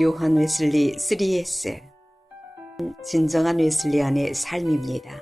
요한 웨슬리 3S 진정한 웨슬리안의 삶입니다.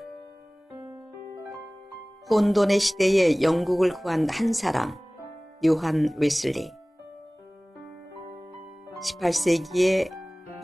혼돈의 시대에 영국을 구한 한 사람 요한 웨슬리 18세기에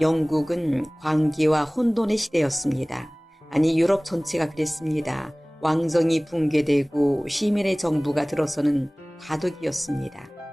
영국은 광기와 혼돈의 시대였습니다. 아니 유럽 전체가 그랬습니다. 왕정이 붕괴되고 시민의 정부가 들어서는 과도기였습니다.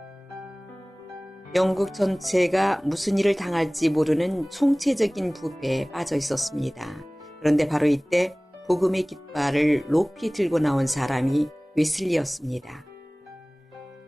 영국 전체가 무슨 일을 당할지 모르는 총체적인 부패에 빠져 있었습니다. 그런데 바로 이때 복음의 깃발을 높이 들고 나온 사람이 웨슬리였습니다.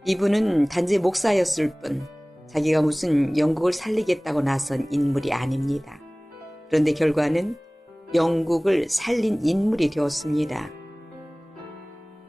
이분은 단지 목사였을 뿐 자기가 무슨 영국을 살리겠다고 나선 인물이 아닙니다. 그런데 결과는 영국을 살린 인물이 되었습니다.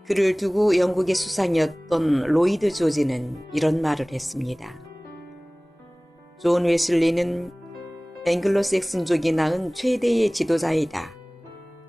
그를 두고 영국의 수상이었던 로이드 조지는 이런 말을 했습니다. 존 웨슬리는 앵글로색슨족이 낳은 최대의 지도자이다.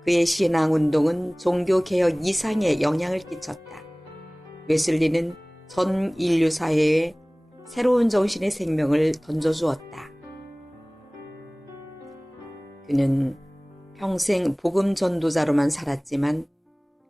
그의 신앙 운동은 종교 개혁 이상의 영향을 끼쳤다. 웨슬리는 전 인류 사회에 새로운 정신의 생명을 던져주었다. 그는 평생 복음 전도자로만 살았지만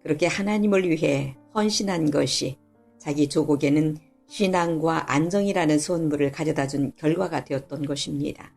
그렇게 하나님을 위해 헌신한 것이 자기 조국에는 신앙과 안정이라는 선물을 가져다 준 결과가 되었던 것입니다.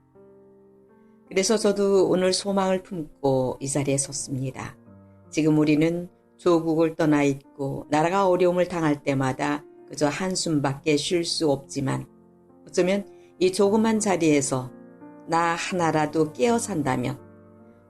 그래서 저도 오늘 소망을 품고 이 자리에 섰습니다. 지금 우리는 조국을 떠나 있고 나라가 어려움을 당할 때마다 그저 한숨밖에 쉴 수 없지만 어쩌면 이 조그만 자리에서 나 하나라도 깨어 산다면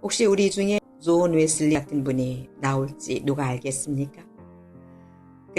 혹시 우리 중에 존 웨슬리 같은 분이 나올지 누가 알겠습니까?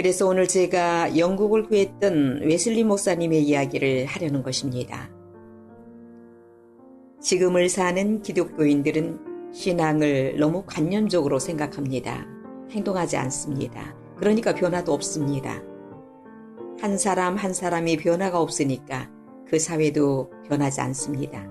그래서 오늘 제가 영국을 구했던 웨슬리 목사님의 이야기를 하려는 것입니다. 지금을 사는 기독교인들은 신앙을 너무 관념적으로 생각합니다. 행동하지 않습니다. 그러니까 변화도 없습니다. 한 사람 한 사람이 변화가 없으니까 그 사회도 변하지 않습니다.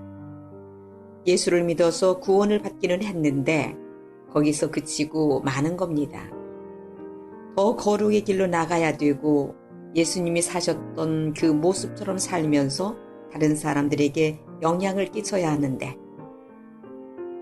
예수를 믿어서 구원을 받기는 했는데 거기서 그치고 마는 겁니다. 더 거룩의 길로 나가야 되고 예수님이 사셨던 그 모습처럼 살면서 다른 사람들에게 영향을 끼쳐야 하는데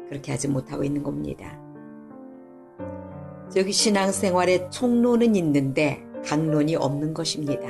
그렇게 하지 못하고 있는 겁니다. 저기 신앙생활에 총론은 있는데 강론이 없는 것입니다.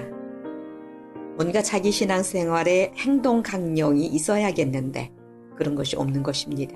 뭔가 자기 신앙생활에 행동 강령이 있어야겠는데 그런 것이 없는 것입니다.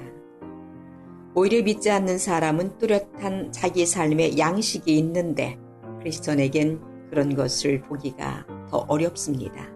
오히려 믿지 않는 사람은 뚜렷한 자기 삶의 양식이 있는데 크리스천에겐 그런 것을 보기가 더 어렵습니다.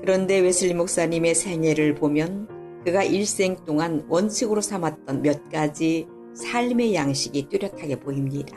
그런데 웨슬리 목사님의 생애를 보면 그가 일생 동안 원칙으로 삼았던 몇 가지 삶의 양식이 뚜렷하게 보입니다.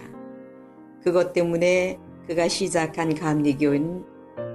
그것 때문에 그가 시작한 감리교는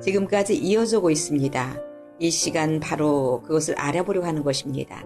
지금까지 이어지고 있습니다. 이 시간 바로 그것을 알아보려고 하는 것입니다.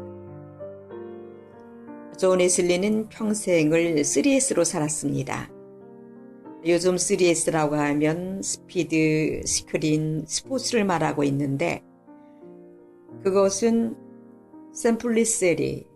존 에슬리는 평생을 3S로 살았습니다. 요즘 3S라고 하면 스피드, 스크린, 스포츠를 말하고 있는데 그것은 샘플리세리,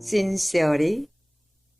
신세어리,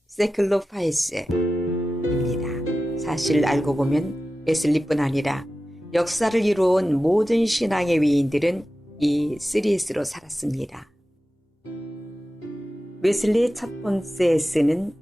세클로파이스입니다. 사실 알고 보면 에슬리뿐 아니라 역사를 이루어온 모든 신앙의 위인들은 이 3S로 살았습니다. 웨슬리의 첫 번째 S는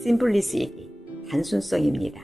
심플리시티, 단순성입니다.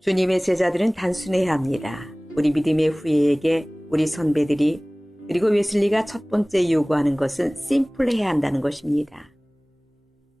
주님의 제자들은 단순해야 합니다. 우리 믿음의 후예에게 우리 선배들이 그리고 웨슬리가 첫 번째 요구하는 것은 심플해야 한다는 것입니다.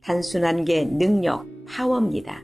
단순한 게 능력, 파워입니다.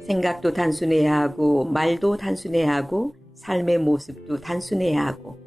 생각도 단순해야 하고 말도 단순해야 하고 삶의 모습도 단순해야 하고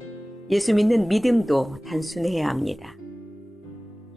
예수 믿는 믿음도 단순해야 합니다.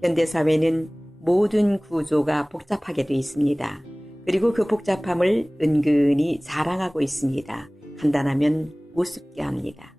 현대사회는 모든 구조가 복잡하게 되어 있습니다. 그리고 그 복잡함을 은근히 자랑하고 있습니다. 간단하면 우습게 합니다.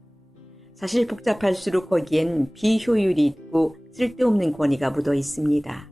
사실 복잡할수록 거기엔 비효율이 있고 쓸데없는 권위가 묻어 있습니다.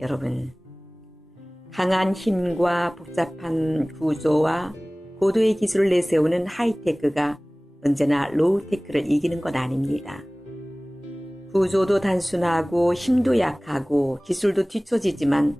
여러분, 강한 힘과 복잡한 구조와 고도의 기술을 내세우는 하이테크가 언제나 로우테크를 이기는 것 아닙니다. 구조도 단순하고 힘도 약하고 기술도 뒤처지지만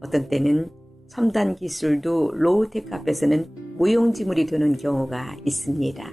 어떤 때는 첨단 기술도 로우테크 앞에서는 무용지물이 되는 경우가 있습니다.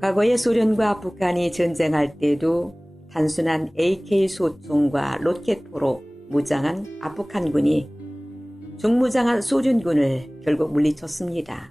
과거에 소련과 북한이 전쟁할 때도 단순한 AK 소총과 로켓포로 무장한 아프간군이 중무장한 소련군을 결국 물리쳤습니다.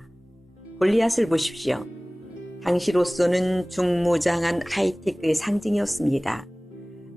골리앗을 보십시오. 당시로서는 중무장한 하이테크의 상징이었습니다.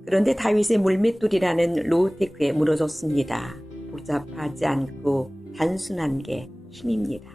그런데 다윗의 물맷돌이라는 로우테크에 무너졌습니다. 복잡하지 않고 단순한 게 힘입니다.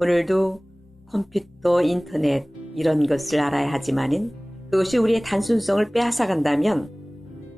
오늘도 컴퓨터, 인터넷 이런 것을 알아야 하지만은 그것이 우리의 단순성을 빼앗아간다면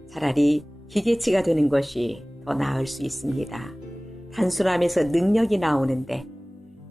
차라리 기계치가 되는 것이 더 나을 수 있습니다. 단순함에서 능력이 나오는데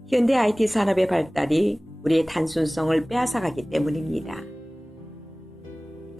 현대 IT 산업의 발달이 우리의 단순성을 빼앗아가기 때문입니다.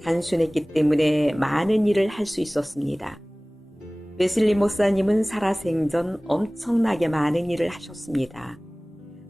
단순했기 때문에 많은 일을 할 수 있었습니다. 웨슬리 목사님은 살아생전 엄청나게 많은 일을 하셨습니다.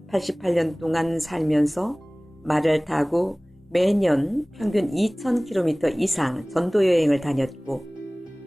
88년 동안 살면서 말을 타고 매년 평균 2,000km 이상 전도 여행을 다녔고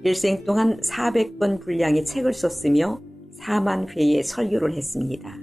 일생 동안 400권 분량의 책을 썼으며 4만 회의 설교를 했습니다.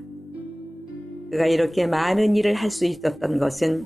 그가 이렇게 많은 일을 할 수 있었던 것은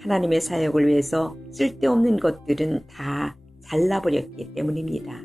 하나님의 사역을 위해서 쓸데없는 것들은 다 잘라버렸기 때문입니다.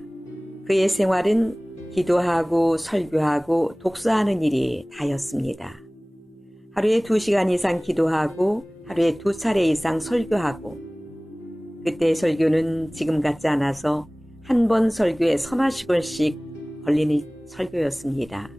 그의 생활은 기도하고 설교하고 독서하는 일이 다였습니다. 하루에 두 시간 이상 기도하고 하루에 두 차례 이상 설교하고 그때의 설교는 지금 같지 않아서 한 번 설교에 서너십 원씩 걸리는 설교였습니다.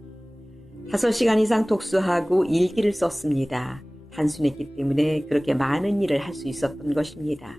다섯 시간 이상 독서하고 일기를 썼습니다. 단순했기 때문에 그렇게 많은 일을 할 수 있었던 것입니다.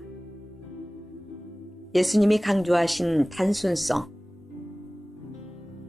예수님이 강조하신 단순성.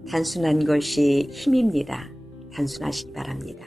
단순한 것이 힘입니다. 단순하시기 바랍니다.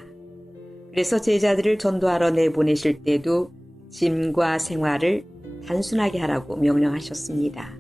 그래서 제자들을 전도하러 내보내실 때도 짐과 생활을 단순하게 하라고 명령하셨습니다.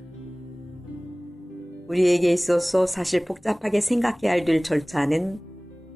우리에게 있어서 사실 복잡하게 생각해야 할 절차는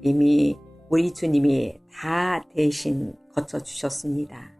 이미 우리 주님이 다 대신 거쳐주셨습니다.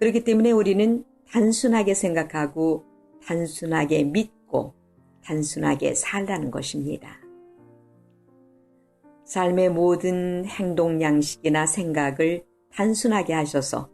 그렇기 때문에 우리는 단순하게 생각하고 단순하게 믿고 단순하게 살라는 것입니다. 삶의 모든 행동 양식이나 생각을 단순하게 하셔서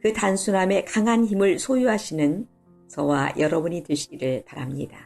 그 단순함에 강한 힘을 소유하시는 저와 여러분이 되시기를 바랍니다.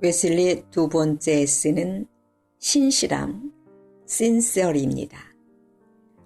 웨슬리 두 번째 S는 신실함, sincere입니다.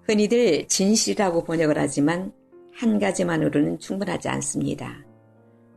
흔히들 진실이라고 번역을 하지만 한 가지만으로는 충분하지 않습니다.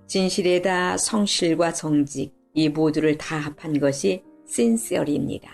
진실에다 성실과 정직, 이 모두를 다 합한 것이 sincere입니다.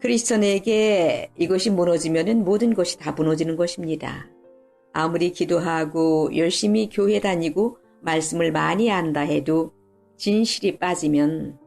크리스천에게 이것이 무너지면 모든 것이 다 무너지는 것입니다. 아무리 기도하고 열심히 교회 다니고 말씀을 많이 한다 해도 진실이 빠지면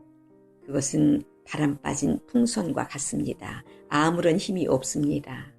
그것은 바람 빠진 풍선과 같습니다. 아무런 힘이 없습니다.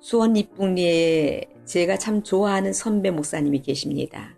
수원 이북리에 제가 참 좋아하는 선배 목사님이 계십니다.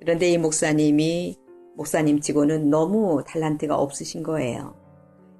그런데 이 목사님이 목사님 치고는 너무 달란트가 없으신 거예요.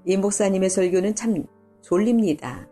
이 목사님의 설교는 참 졸립니다.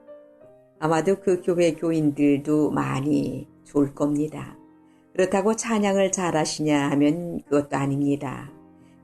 아마도 그 교회 교인들도 많이 좋을 겁니다. 그렇다고 찬양을 잘하시냐 하면 그것도 아닙니다.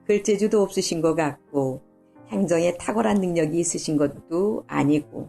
글재주도 없으신 것 같고 행정에 탁월한 능력이 있으신 것도 아니고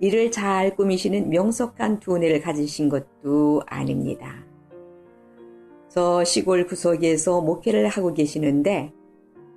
일을 잘 꾸미시는 명석한 두뇌를 가지신 것도 아닙니다. 저 시골 구석에서 목회를 하고 계시는데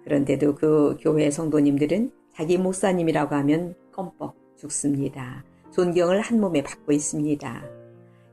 그런데도 그 교회 성도님들은 자기 목사님이라고 하면 껌뻑 죽습니다. 존경을 한 몸에 받고 있습니다.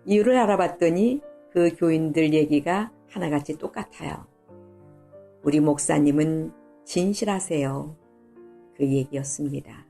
이유를 알아봤더니 그 교인들 얘기가 하나같이 똑같아요. 우리 목사님은 진실하세요. 그 얘기였습니다.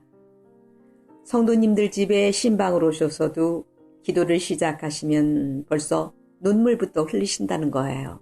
성도님들 집에 신방을 오셔서도 기도를 시작하시면 벌써 눈물부터 흘리신다는 거예요.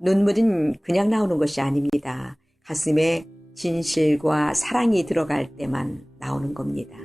눈물은 그냥 나오는 것이 아닙니다. 가슴에 진실과 사랑이 들어갈 때만 나오는 겁니다.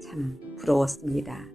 참 부러웠습니다.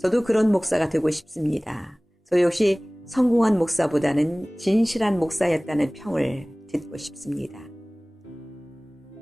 저도 그런 목사가 되고 싶습니다. 저 역시 성공한 목사보다는 진실한 목사였다는 평을 듣고 싶습니다.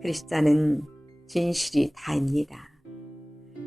크리스찬은 진실이 다입니다.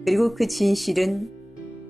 그리고 그 진실은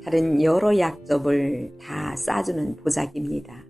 다른 여러 약점을 다 싸주는 보자기입니다.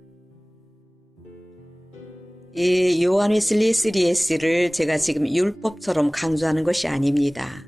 이 요한 웨슬리 3S를 제가 지금 율법처럼 강조하는 것이 아닙니다.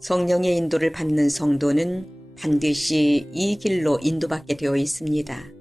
성령의 인도를 받는 성도는 반드시 이 길로 인도받게 되어 있습니다.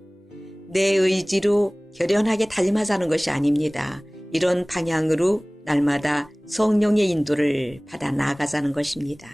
내 의지로 결연하게 달림하자는 것이 아닙니다. 이런 방향으로 날마다 성령의 인도를 받아 나아가자는 것입니다.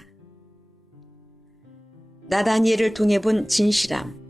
나다니엘을 통해 본 진실함.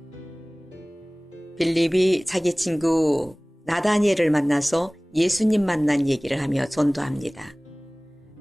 빌립이 자기 친구 나다니엘을 만나서 예수님 만난 얘기를 하며 전도합니다.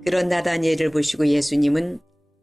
그런 나다니엘을 보시고 예수님은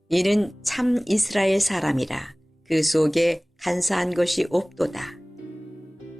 이는 참 이스라엘 사람이라 그 속에 간사한 것이 없도다.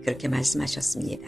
그렇게 말씀하셨습니다.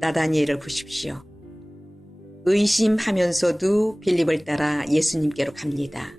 나다니엘을 보십시오. 의심하면서도 빌립을 따라 예수님께로 갑니다.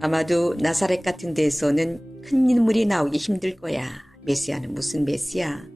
아마도 나사렛 같은 데에서는 큰 인물이 나오기 힘들 거야. 메시아는 무슨 메시아?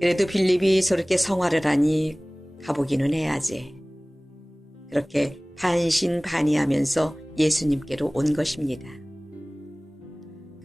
그래도 빌립이 저렇게 성화를 하니 가보기는 해야지. 그렇게 반신반의하면서 예수님께로 온 것입니다.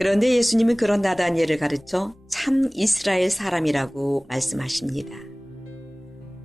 그런데 예수님은 그런 나다니엘을 가르쳐 참 이스라엘 사람이라고 말씀하십니다.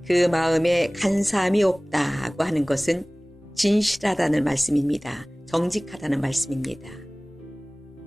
그 마음에 간사함이 없다고 하는 것은 진실하다는 말씀입니다. 정직하다는 말씀입니다.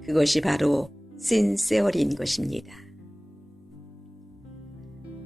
그것이 바로 신세어리인 것입니다.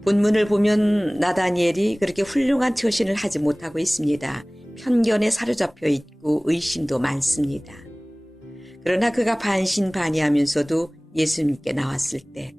본문을 보면 나다니엘이 그렇게 훌륭한 처신을 하지 못하고 있습니다. 편견에 사로잡혀 있고 의심도 많습니다. 그러나 그가 반신반의하면서도 예수님께 나왔을 때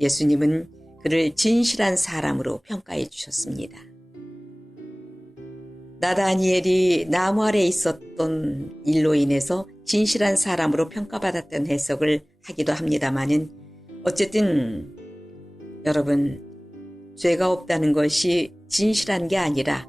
예수님은 그를 진실한 사람으로 평가해 주셨습니다. 나다니엘이 나무 아래 있었던 일로 인해서 진실한 사람으로 평가받았던 해석을 하기도 합니다만은 어쨌든 여러분 죄가 없다는 것이 진실한 게 아니라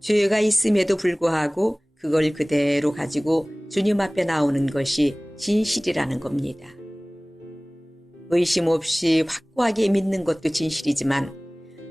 죄가 있음에도 불구하고 그걸 그대로 가지고 주님 앞에 나오는 것이 진실이라는 겁니다. 의심 없이 확고하게 믿는 것도 진실이지만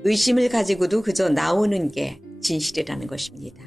의심을 가지고도 그저 나오는 게 진실이라는 것입니다.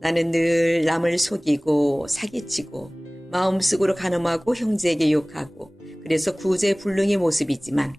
나는 늘 남을 속이고 사기치고 마음속으로 가늠하고 형제에게 욕하고 그래서 구제불능의 모습이지만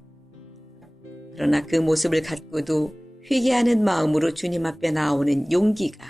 그러나 그 모습을 갖고도 회개하는 마음으로 주님 앞에 나오는 용기가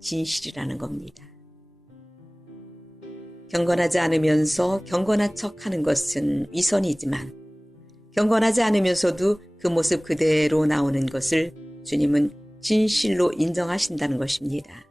진실이라는 겁니다. 경건하지 않으면서 경건한 척 하는 것은 위선이지만 경건하지 않으면서도 그 모습 그대로 나오는 것을 주님은 진실로 인정하신다는 것입니다.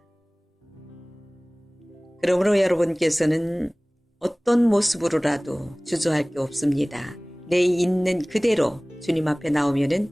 그러므로 여러분께서는 어떤 모습으로라도 주저할 게 없습니다. 내 있는 그대로 주님 앞에 나오면은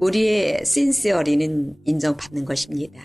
우리의 신세어리는 인정받는 것입니다.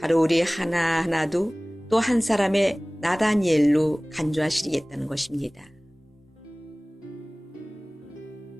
바로 우리 하나하나도 또 한 사람의 나다니엘로 간주하시겠다는 것입니다.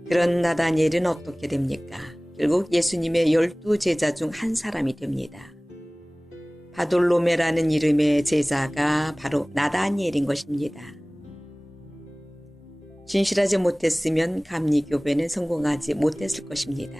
그런 나다니엘은 어떻게 됩니까? 결국 예수님의 열두 제자 중 한 사람이 됩니다. 바돌로메라는 이름의 제자가 바로 나다니엘인 것입니다. 진실하지 못했으면 감리교배는 성공하지 못했을 것입니다.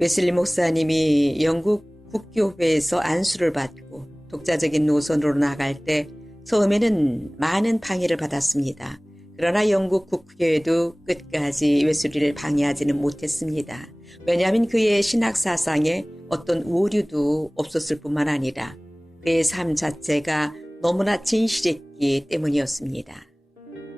웨슬리 목사님이 영국 국교회에서 안수를 받고 독자적인 노선으로 나갈 때 처음에는 많은 방해를 받았습니다. 그러나 영국 국교회도 끝까지 웨슬리를 방해하지는 못했습니다. 왜냐하면 그의 신학 사상에 어떤 오류도 없었을 뿐만 아니라 그의 삶 자체가 너무나 진실했기 때문이었습니다.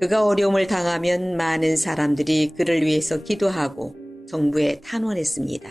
그가 어려움을 당하면 많은 사람들이 그를 위해서 기도하고 정부에 탄원했습니다.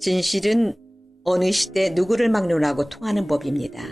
진실은 어느 시대 누구를 막론하고 통하는 법입니다.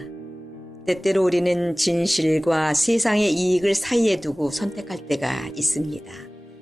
때때로 우리는 진실과 세상의 이익을 사이에 두고 선택할 때가 있습니다.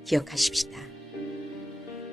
기억하십시다.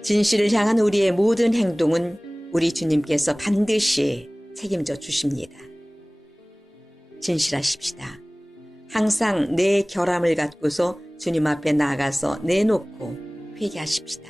진실을 향한 우리의 모든 행동은 우리 주님께서 반드시 책임져 주십니다. 진실하십시다. 항상 내 결함을 갖고서 주님 앞에 나가서 내놓고 회개하십시다.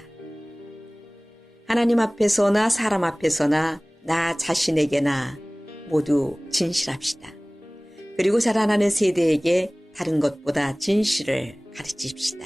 하나님 앞에서나 사람 앞에서나 나 자신에게나 모두 진실합시다. 그리고 자라나는 세대에게 다른 것보다 진실을 가르치십시다.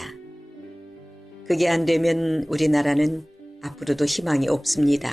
그게 안 되면 우리나라는 앞으로도 희망이 없습니다.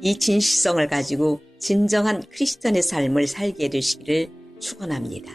이 진실성을 가지고 진정한 크리스천의 삶을 살게 되시기를 축원합니다.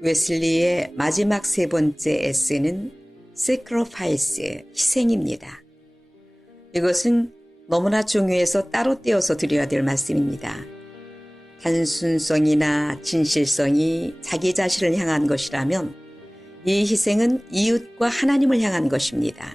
웨슬리의 마지막 세 번째 에세는 sacrifice, 희생입니다. 이것은 너무나 중요해서 따로 떼어서 드려야 될 말씀입니다. 단순성이나 진실성이 자기 자신을 향한 것이라면 이 희생은 이웃과 하나님을 향한 것입니다.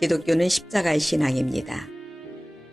기독교는 십자가의 신앙입니다.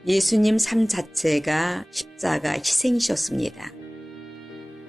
예수님 삶 자체가 십자가 희생이셨습니다.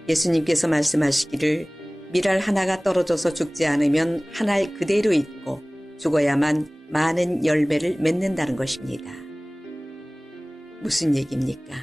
예수님께서 말씀하시기를 밀알 하나가 떨어져서 죽지 않으면 한 알 그대로 있고 죽어야만 많은 열매를 맺는다는 것입니다. 무슨 얘기입니까?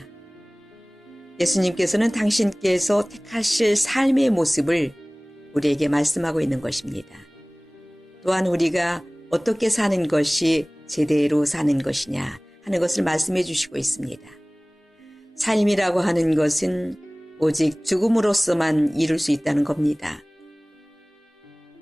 예수님께서는 당신께서 택하실 삶의 모습을 우리에게 말씀하고 있는 것입니다. 또한 우리가 어떻게 사는 것이 제대로 사는 것이냐 하는 것을 말씀해 주시고 있습니다. 삶이라고 하는 것은 오직 죽음으로서만 이룰 수 있다는 겁니다.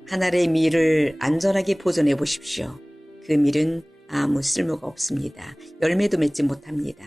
하늘의 밀을 안전하게 보존해 보십시오. 그 밀은 아무 쓸모가 없습니다. 열매도 맺지 못합니다.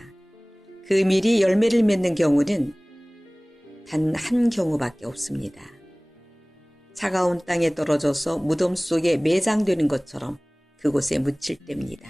그 밀이 열매를 맺는 경우는 단 한 경우밖에 없습니다. 차가운 땅에 떨어져서 무덤 속에 매장되는 것처럼 그곳에 묻힐 때입니다.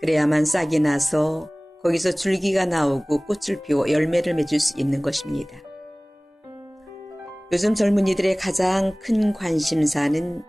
그래야만 싹이 나서 거기서 줄기가 나오고 꽃을 피워 열매를 맺을 수 있는 것입니다. 요즘 젊은이들의 가장 큰 관심사는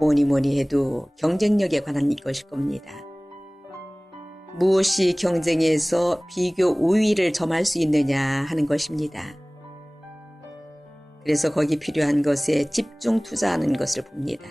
뭐니 뭐니 해도 경쟁력에 관한 것일 겁니다. 무엇이 경쟁에서 비교 우위를 점할 수 있느냐 하는 것입니다. 그래서 거기 필요한 것에 집중 투자하는 것을 봅니다.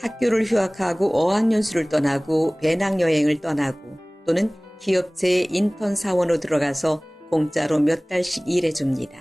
학교를 휴학하고 어학연수를 떠나고 배낭여행을 떠나고 또는 기업체의 인턴 사원으로 들어가서 공짜로 몇 달씩 일해줍니다.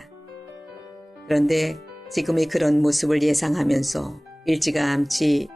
그런데 지금의 그런 모습을 예상하면서 일찌감치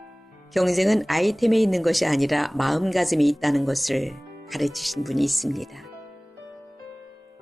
경쟁은 아이템에 있는 것이 아니라 마음가짐에 있다는 것을 가르치신 분이 있습니다.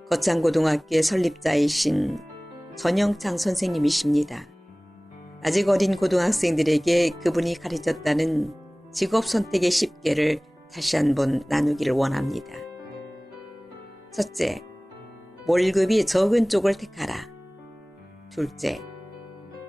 거창고등학교의 설립자이신 전영창 선생님이십니다. 아직 어린 고등학생들에게 그분이 가르쳤다는 직업 선택의 10개를 다시 한번 나누기를 원합니다. 첫째, 월급이 적은 쪽을 택하라. 둘째,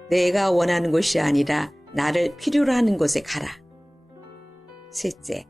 내가 원하는 곳이 아니라 나를 필요로 하는 곳에 가라. 셋째,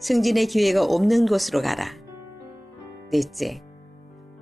승진의 기회가 없는 곳으로 가라. 넷째,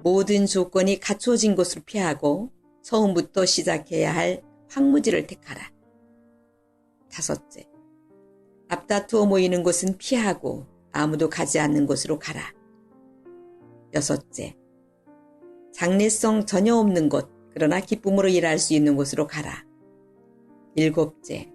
모든 조건이 갖춰진 곳을 피하고 처음부터 시작해야 할 황무지를 택하라. 다섯째, 앞다투어 모이는 곳은 피하고 아무도 가지 않는 곳으로 가라. 여섯째, 장래성 전혀 없는 곳, 그러나 기쁨으로 일할 수 있는 곳으로 가라. 일곱째,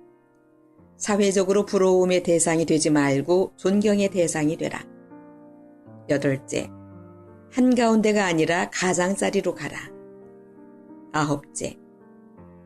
사회적으로 부러움의 대상이 되지 말고 존경의 대상이 되라. 여덟째, 한가운데가 아니라 가장자리로 가라. 아홉째,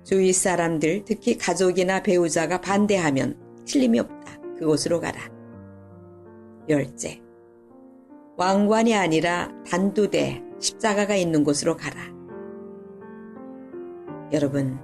주위 사람들, 특히 가족이나 배우자가 반대하면 틀림이 없다. 그곳으로 가라. 열째, 왕관이 아니라 단두대, 십자가가 있는 곳으로 가라. 여러분,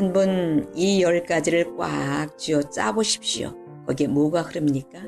한 번 이 열 가지를 꽉 쥐어 짜보십시오. 거기에 뭐가 흐릅니까?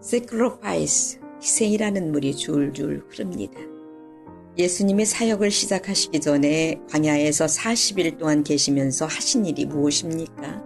세크로파이스, 희생이라는 물이 줄줄 흐릅니다. 예수님의 사역을 시작하시기 전에 광야에서 40일 동안 계시면서 하신 일이 무엇입니까?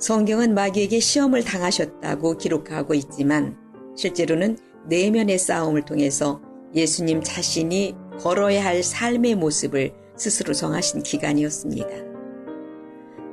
성경은 마귀에게 시험을 당하셨다고 기록하고 있지만 실제로는 내면의 싸움을 통해서 예수님 자신이 걸어야 할 삶의 모습을 스스로 정하신 기간이었습니다.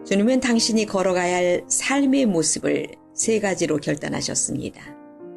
주님은 당신이 걸어가야 할 삶의 모습을 세 가지로 결단하셨습니다.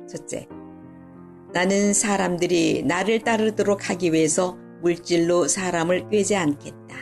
첫째, 나는 사람들이 나를 따르도록 하기 위해서 물질로 사람을 꿰지 않겠다.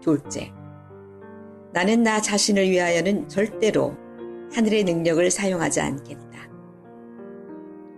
둘째, 나는 나 자신을 위하여는 절대로 하늘의 능력을 사용하지 않겠다.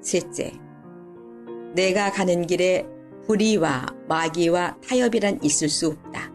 셋째, 내가 가는 길에 불의와 마귀와 타협이란 있을 수 없다.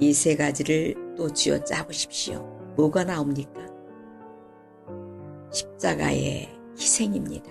이 세 가지를 또 쥐어 짜보십시오. 뭐가 나옵니까? 십자가의 희생입니다.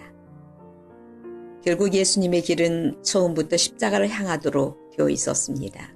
결국 예수님의 길은 처음부터 십자가를 향하도록 되어 있었습니다.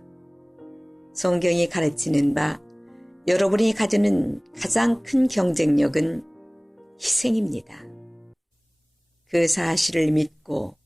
성경이 가르치는 바 여러분이 가지는 가장 큰 경쟁력은 희생입니다. 그 사실을 믿고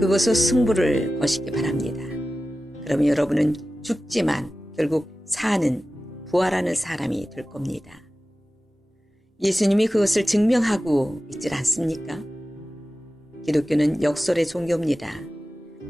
그것을 승부를 거시기 바랍니다. 그러면 여러분은 죽지만 결국 사는 부활하는 사람이 될 겁니다. 예수님이 그것을 증명하고 있질 않습니까? 기독교는 역설의 종교입니다.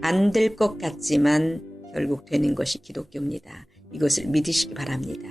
안 될 것 같지만 결국 되는 것이 기독교입니다. 이것을 믿으시기 바랍니다.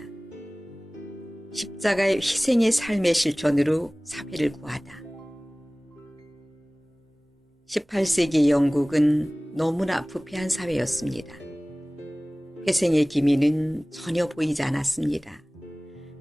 십자가의 희생의 삶의 실천으로 사회를 구하다. 18세기 영국은 너무나 부패한 사회였습니다. 회생의 기미는 전혀 보이지 않았습니다.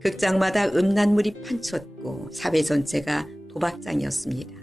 극장마다 음란물이 판쳤고 사회 전체가 도박장이었습니다.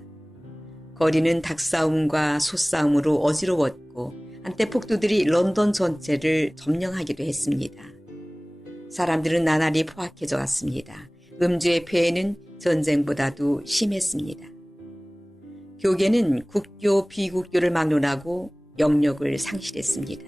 거리는 닭싸움과 소싸움으로 어지러웠고 한때 폭도들이 런던 전체를 점령하기도 했습니다. 사람들은 나날이 포악해져 갔습니다. 음주의 폐해는 전쟁보다도 심했습니다. 교계는 국교, 비국교를 막론하고 영역을 상실했습니다.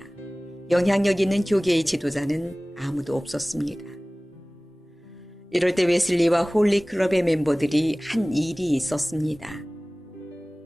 영향력 있는 교계의 지도자는 아무도 없었습니다. 이럴 때 웨슬리와 홀리 클럽의 멤버들이 한 일이 있었습니다.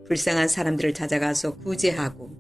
불쌍한 사람들을 찾아가서 구제하고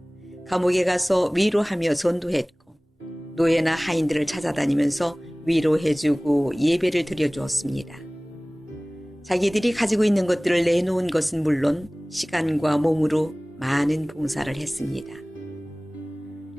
감옥에 가서 위로하며 전도했고 노예나 하인들을 찾아다니면서 위로해주고 예배를 드려주었습니다. 자기들이 가지고 있는 것들을 내놓은 것은 물론 시간과 몸으로 많은 봉사를 했습니다.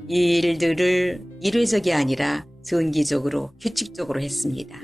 이 일들을 일회적이 아니라 정기적으로 규칙적으로 했습니다.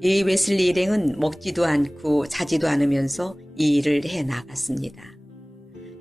이 웨슬리 일행은 먹지도 않고 자지도 않으면서 이 일을 해 나갔습니다.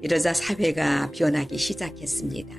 이러자 사회가 변하기 시작했습니다.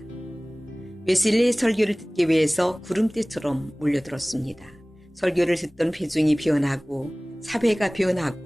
웨슬리의 설교를 듣기 위해서 구름대처럼 몰려들었습니다. 설교를 듣던 회중이 변하고 사회가 변하고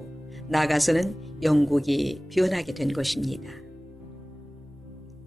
나가서는 영국이 변하게 된 것입니다.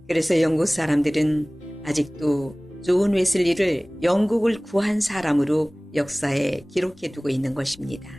그래서 영국 사람들은 아직도 존 웨슬리를 영국을 구한 사람으로 역사에 기록해 두고 있는 것입니다.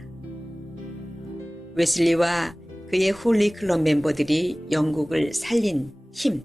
웨슬리와 그의 홀리 클럽 멤버들이 영국을 살린 힘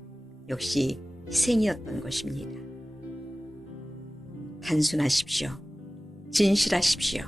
역시 희생이었던 것입니다. 단순하십시오. 진실하십시오.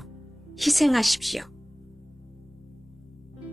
희생하십시오.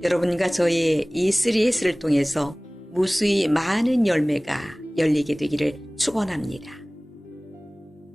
여러분과 저의 이 3S를 통해서 무수히 많은 열매가 열리게 되기를 축원합니다.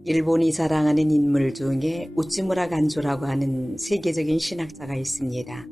일본이 자랑하는 인물 중에 우찌무라 간조라고 하는 세계적인 신학자가 있습니다.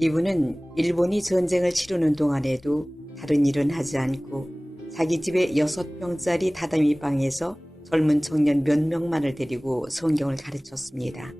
이분은 일본이 전쟁을 치르는 동안에도 다른 일은 하지 않고 자기 집에 여섯 평짜리 다다미 방에서 젊은 청년 몇 명만을 데리고 성경을 가르쳤습니다.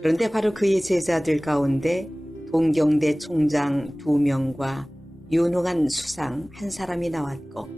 그런데 바로 그의 제자들 가운데 동경대 총장 두 명과 유능한 수상 한 사람이 나왔고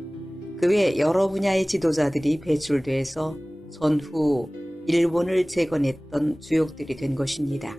그 외 여러 분야의 지도자들이 배출돼서 전후 일본을 재건했던 주역들이 된 것입니다.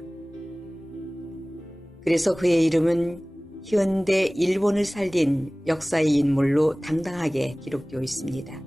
그래서 그의 이름은 현대 일본을 살린 역사의 인물로 당당하게 기록되어 있습니다.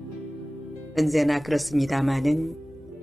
언제나 그렇습니다마는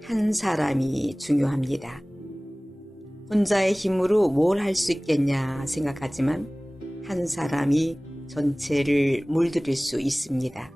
한 사람이 중요합니다. 혼자의 힘으로 뭘 할 수 있겠냐 생각하지만 한 사람이 전체를 물들일 수 있습니다.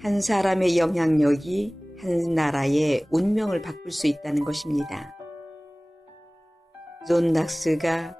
한 사람의 영향력이 한 나라의 운명을 바꿀 수 있다는 것입니다. 존 낙스가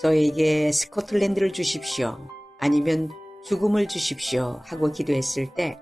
저에게 스코틀랜드를 주십시오. 아니면 죽음을 주십시오. 하고 기도했을 때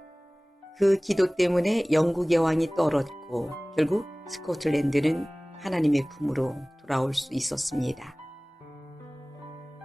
그 기도 때문에 영국 여왕이 떨었고 결국 스코틀랜드는 하나님의 품으로 돌아올 수 있었습니다.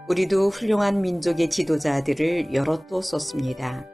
우리도 훌륭한 민족의 지도자들을 여러 또 썼습니다.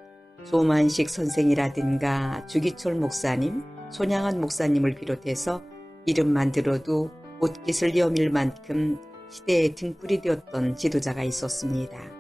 조만식 선생이라든가 주기철 목사님, 손양한 목사님을 비롯해서 이름만 들어도 옷깃을 여밀 만큼 시대의 등불이 되었던 지도자가 있었습니다.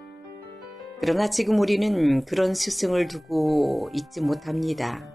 그러나 지금 우리는 그런 스승을 두고 있지 못합니다.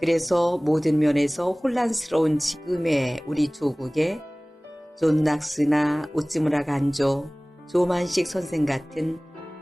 그래서 모든 면에서 혼란스러운 지금의 우리 조국에 존 낙스나 오찌무라 간조, 조만식 선생 같은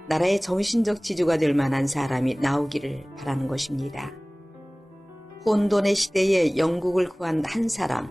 나라의 정신적 지주가 될 만한 사람이 나오기를 바라는 것입니다. 혼돈의 시대에 영국을 구한 한 사람,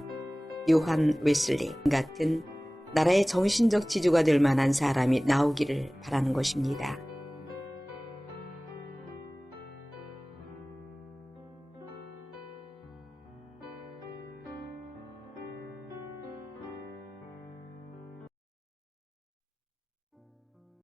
요한 웨슬리 같은 나라의 정신적 지주가 될 만한 사람이 나오기를 바라는 것입니다.